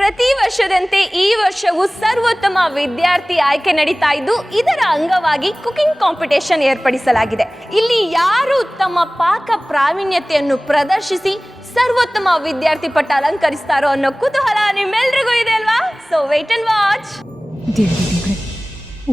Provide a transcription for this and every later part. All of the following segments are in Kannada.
ನಿರೀಕ್ಷೆಯಂತೆ ಈ ವರ್ಷವೂ ಸರ್ವೋತ್ತಮ ವಿದ್ಯಾರ್ಥಿ ಆಯ್ಕೆ ನಡೀತಾ ಇದ್ದು, ಇದರ ಅಂಗವಾಗಿ ಕುಕಿಂಗ್ ಕಾಂಪಿಟೇಷನ್ ಏರ್ಪಡಿಸಲಾಗಿದೆ. ಇಲ್ಲಿ ಯಾರು ತಮ್ಮ ಪಾಕ ಪ್ರಾವೀಣ್ಯತೆಯನ್ನು ಪ್ರದರ್ಶಿಸಿ ಸರ್ವೋತ್ತಮ ವಿದ್ಯಾರ್ಥಿ ಪಟ್ಟ ಅಲಂಕರಿಸ್ತಾರೋ ಅನ್ನೋ ಕುತೂಹಲ ನಿಮ್ಮೆಲ್ರಿಗೂ ಇದೆ ಅಲ್ವಾ? ಸೊ ವೇಟ್ ಅಂಡ್ ವಾಚ್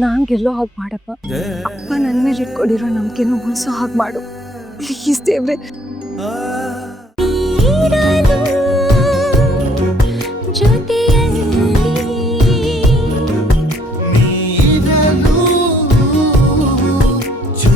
ನಾನ್ ಗೆಲ್ಲೋ ಹಾಗೆ ಮಾಡಪ್ಪ. ಅಪ್ಪ ನನ್ನ ಮೇಲೆ ಇಟ್ಕೊಂಡಿರೋ ನಂಬಿಕೆನೂ ಉಳಿಸೋ ಹಾಗೆ ಮಾಡು. ಪ್ಲೀಸ್ ದೇವ್ರೆ.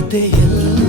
的眼泪。